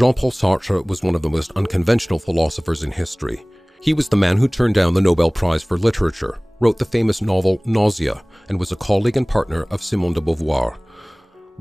Jean-Paul Sartre was one of the most unconventional philosophers in history. He was the man who turned down the Nobel Prize for Literature, wrote the famous novel Nausea, and was a colleague and partner of Simone de Beauvoir.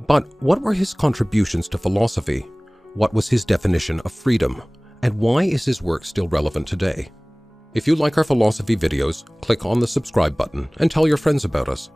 But what were his contributions to philosophy? What was his definition of freedom? And why is his work still relevant today? If you like our philosophy videos, click on the subscribe button and tell your friends about us.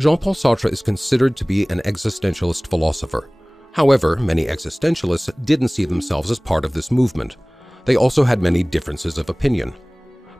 Jean-Paul Sartre is considered to be an existentialist philosopher. However, many existentialists didn't see themselves as part of this movement. They also had many differences of opinion.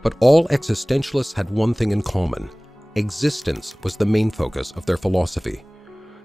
But all existentialists had one thing in common. Existence was the main focus of their philosophy.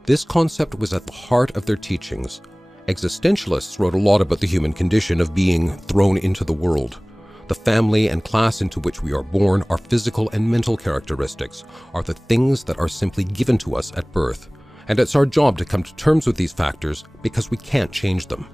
This concept was at the heart of their teachings. Existentialists wrote a lot about the human condition of being thrown into the world. The family and class into which we are born, our physical and mental characteristics, are the things that are simply given to us at birth. And it's our job to come to terms with these factors because we can't change them.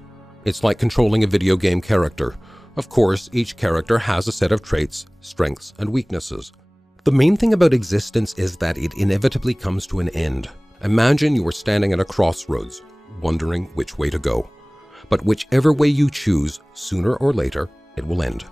It's like controlling a video game character. Of course, each character has a set of traits, strengths, and weaknesses. The main thing about existence is that it inevitably comes to an end. Imagine you are standing at a crossroads, wondering which way to go. But whichever way you choose, sooner or later, it will end.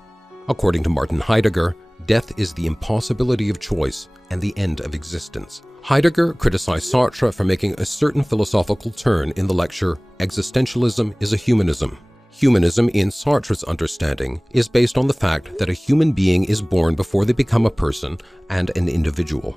According to Martin Heidegger, death is the impossibility of choice and the end of existence. Heidegger criticized Sartre for making a certain philosophical turn in the lecture Existentialism is a Humanism. Humanism, in Sartre's understanding, is based on the fact that a human being is born before they become a person and an individual.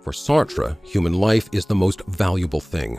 For Sartre, human life is the most valuable thing.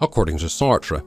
According to Sartre,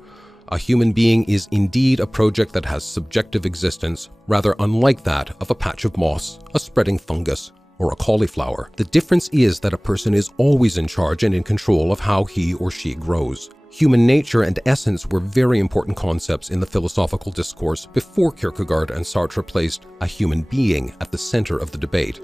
a human being is indeed a project that has subjective existence, rather unlike that of a patch of moss, a spreading fungus, or a cauliflower. The difference is that a person is always in charge and in control of how he or she grows. Human nature and essence were very important concepts in the philosophical discourse before Kierkegaard and Sartre placed a human being at the center of the debate.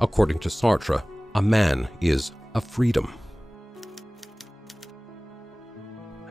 According to Sartre, a man is a freedom.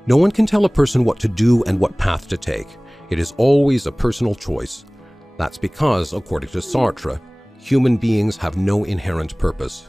No one can tell a person what to do and what path to take. It is always a personal choice. That's because, according to Sartre, human beings have no inherent purpose.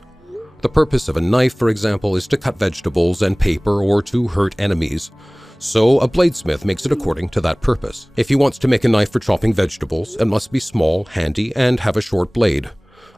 The purpose of a knife, for example, is to cut vegetables and paper or to hurt enemies. So a bladesmith makes it according to that purpose. If he wants to make a knife for chopping vegetables, it must be small, handy, and have a short blade.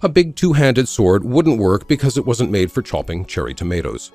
A big two-handed sword wouldn't work because it wasn't made for chopping cherry tomatoes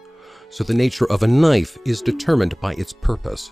so the nature of a knife is determined by its purpose.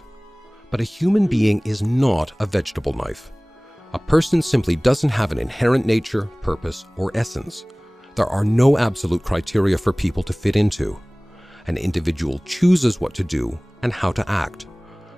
But a human being is not a vegetable knife. A person simply doesn't have an inherent nature, purpose, or essence. There are no absolute criteria for people to fit into. An individual chooses what to do and how to act.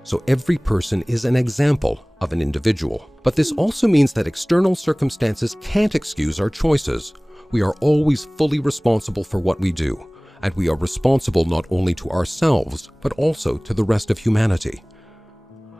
So every person is an example of an individual. But this also means that external circumstances can't excuse our choices. We are always fully responsible for what we do and we are responsible not only to ourselves, but also to the rest of humanity.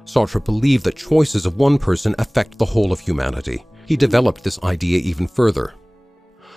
Sartre believed that choices of one person affect the whole of humanity. He developed this idea even further.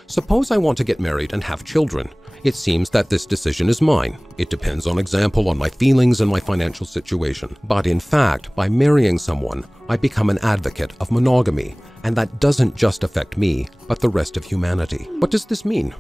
Suppose I want to get married and have children. It seems that this decision is mine. It depends on example on my feelings and my financial situation. But in fact, by marrying someone, I become an advocate of monogamy, and that doesn't just affect me, but the rest of humanity. What does this mean?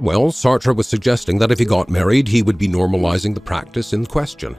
Well, Sartre was suggesting that if he got married, he would be normalizing the practice in question,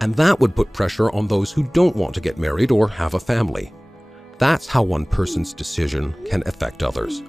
and that would put pressure on those who don't want to get married or have a family. That's how one person's decision can affect others.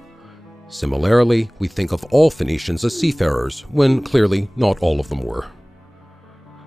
Similarly, we think of all Phoenicians as seafarers, when clearly not all of them were.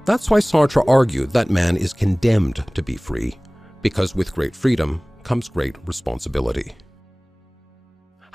That's why Sartre argued that man is condemned to be free, because with great freedom comes great responsibility.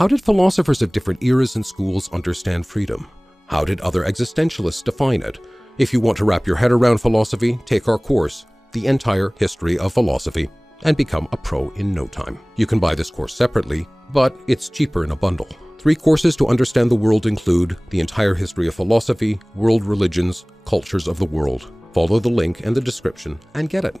How did philosophers of different eras and schools understand freedom? How did other existentialists define it? If you want to wrap your head around philosophy, take our course, The Entire History of Philosophy, and become a pro in no time. You can buy this course separately, but it's cheaper in a bundle. Three courses to understand the world include The Entire History of Philosophy, World Religions, Cultures of the World. Follow the link in the description and get it.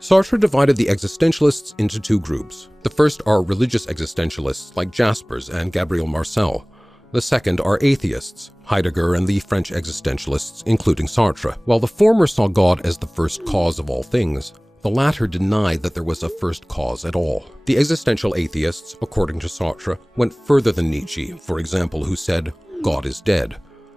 Sartre divided the existentialists into two groups. The first are religious existentialists like Jaspers and Gabriel Marcel. The second are atheists, Heidegger and the French existentialists, including Sartre. While the former saw God as the first cause of all things, the latter denied that there was a first cause at all. The existential atheists, according to Sartre, went further than Nietzsche, for example, who said, God is dead.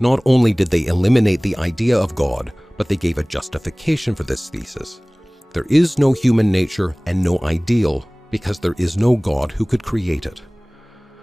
Not only did they eliminate the idea of God, but they gave a justification for this thesis. There is no human nature and no ideal because there is no God who could create it.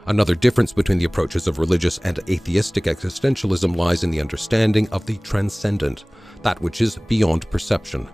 Another difference between the approaches of religious and atheistic existentialism lies in the understanding of the transcendent, that which is beyond perception.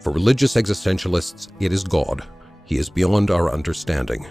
For religious existentialists, it is God. He is beyond our understanding.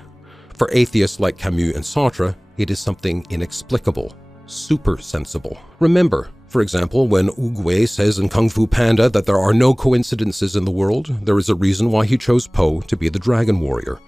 For atheists like Camus and Sartre, it is something inexplicable, super sensible. Remember, for example, when Oogway says in Kung Fu Panda that there are no coincidences in the world, there is a reason why he chose Po to be the Dragon Warrior.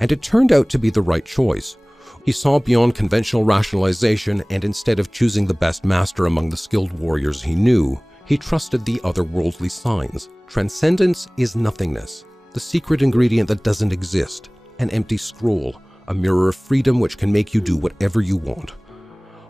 And it turned out to be the right choice. He saw beyond conventional rationalization, and instead of choosing the best master among the skilled warriors he knew, he trusted the otherworldly signs. Transcendence is nothingness, the secret ingredient that doesn't exist, an empty scroll, a mirror of freedom which can make you do whatever you want.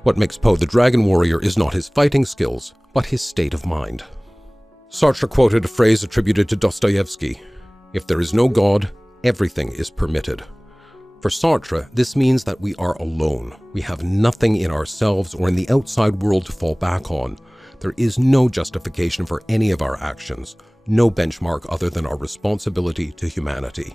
What makes Po the Dragon Warrior is not his fighting skills, but his state of mind. Sartre quoted a phrase attributed to Dostoevsky If there is no God, everything is permitted. For Sartre, this means that we are alone. We have nothing in ourselves or in the outside world to fall back on. There is no justification for any of our actions, no benchmark other than our responsibility to humanity.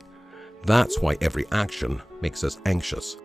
That's why every action makes us anxious.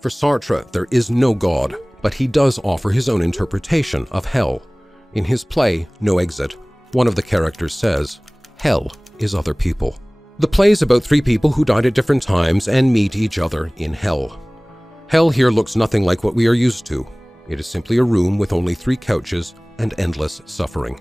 For Sartre, there is no God, but he does offer his own interpretation of hell. In his play, No Exit, one of the characters says, Hell is other people. The play is about three people who died at different times and meet each other in hell. Hell here looks nothing like what we are used to. It is simply a room with only three couches and endless suffering.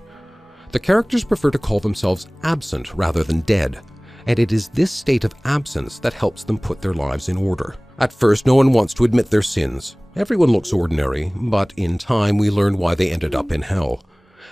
The characters prefer to call themselves absent rather than dead, and it is this state of absence that helps them put their lives in order. At first, no one wants to admit their sins. Everyone looks ordinary, but in time we learn why they ended up in hell.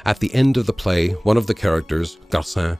At the end of the play, one of the characters, Garcin,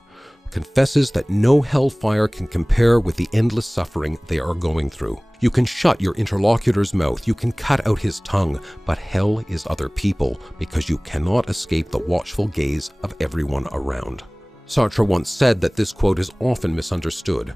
confesses that no hellfire can compare with the endless suffering they are going through. You can shut your interlocutor's mouth, you can cut out his tongue, but hell is other people because you cannot escape the watchful gaze of everyone around. Sartre once said that this quote is often misunderstood.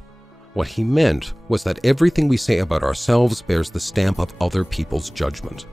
What he meant was that everything we say about ourselves bears the stamp of other people's judgment.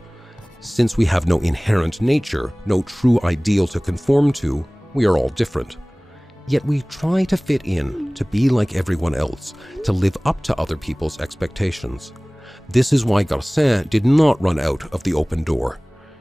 Since we have no inherent nature, no true ideal to conform to, we are all different. Yet we try to fit in, to be like everyone else, to live up to other people's expectations. This is why Garcin did not run out of the open door.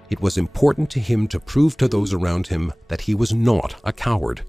It was important to him to prove to those around him that he was not a coward.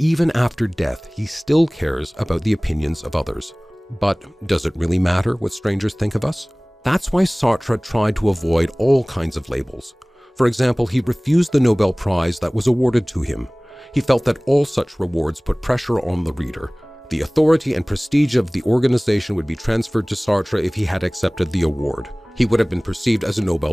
Even after death, he still cares about the opinions of others. But does it really matter what strangers think of us? That's why Sartre tried to avoid all kinds of labels. For example, he refused the Nobel Prize that was awarded to him. He felt that all such rewards put pressure on the reader. The authority and prestige of the organization would be transferred to Sartre if he had accepted the award. He would have been perceived as a Nobel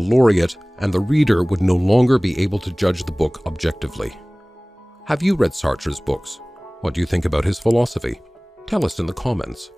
laureate, and the reader would no longer be able to judge the book objectively. Have you read Sartre's books? What do you think about his philosophy? Tell us in the comments.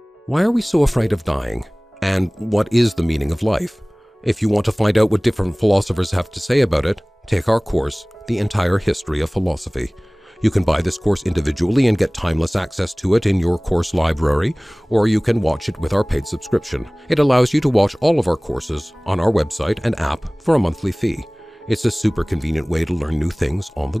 Why are we so afraid of dying? And what is the meaning of life? If you want to find out what different philosophers have to say about it, take our course, The Entire History of Philosophy. You can buy this course individually and get timeless access to it in your course library, or you can watch it with our paid subscription. It allows you to watch all of our courses on our website and app for a monthly fee. It's a super convenient way to learn new things on the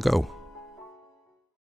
go.